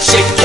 shake